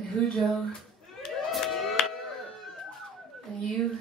and Hujo. And you.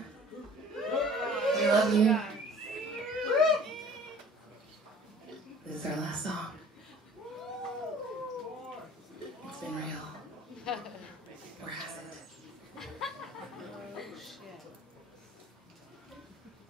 We love you. This is our last song. It's been real. Or has it?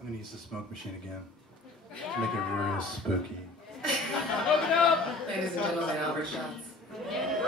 I'm gonna use the smoke machine again to make it real spooky. Ladies and gentlemen, Albert Schatz.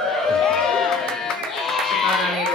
Chicago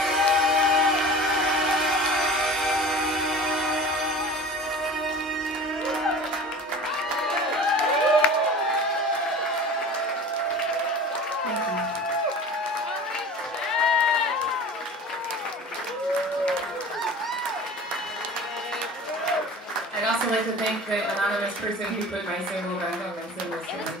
person who put my single back on my single stand.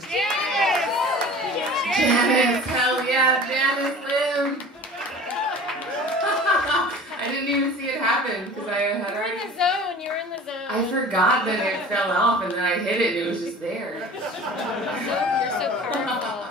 Janice, hell yeah, Janice Lim. I didn't even see it happen because I had already. You were in the zone. You were in the zone. I forgot that it fell off and then I hit it and it was just there. You're so powerful.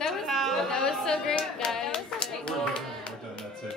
That was that was so great, guys. Thank We're you. done. We're done. That's it.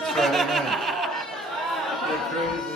It's Friday night. Get crazy.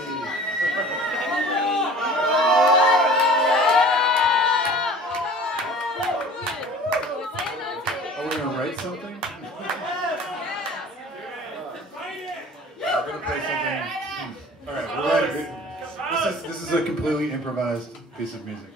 We're gonna play something. Hmm. All right, we're ready. This is this is a completely improvised piece of music.